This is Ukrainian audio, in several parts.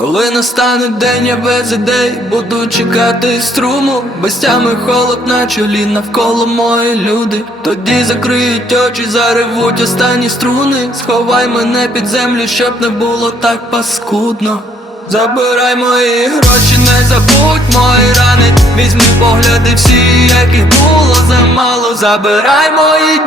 Коли настане день, я без ідей буду чекати струму, без тями холод на чолі навколо мої люди. Тоді закриють очі, заревуть останні струни. Сховай мене під землю, щоб не було так паскудно. Забирай мої гроші, не забудь мої рани. Візьми погляди всі, яких було замало. Забирай мої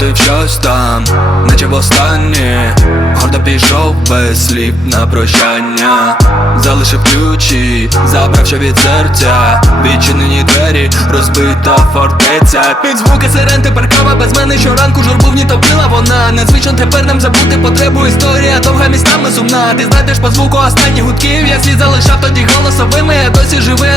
накрутив щось там, наче востаннє Гордо пішов без слів на прощання. Залишив ключі, забрав від серця. Відчинені двері, розбита фортеця. Під звуки сирен тепер кава без мене. Щоранку журбу топила вона. Незвично тепер нам забути потребу. Історія Довга містами сумна. Ти знайдеш по звуку останніх гудків Я слід залишав. Тоді голосовими Я досі живий,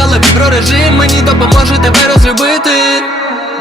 але віброрежим. Мені допоможе тебе розлюбити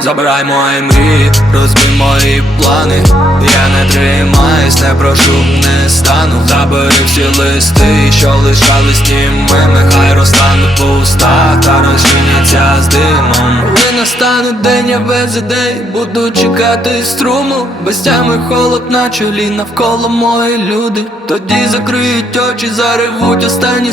Забирай мої мрії, розбий мої плани. Я не тримаюсь, не прошу, не стану. Забери всі листи, що лишались німими Хай розтануть пуста та розчиняться з димом. Коли настане день, я без ідей. Буду чекати струму. Без тями холод на чолі навколо мої люди. Тоді закриють очі, заревуть останні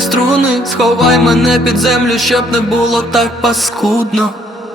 струни. Сховай мене під землю, щоб не було так паскудно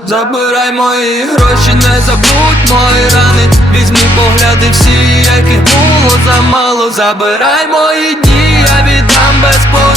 Забирай мої гроші, не забудь мої рани. Візьми погляди всі, яких було замало. Забирай мої дні, я віддам без порук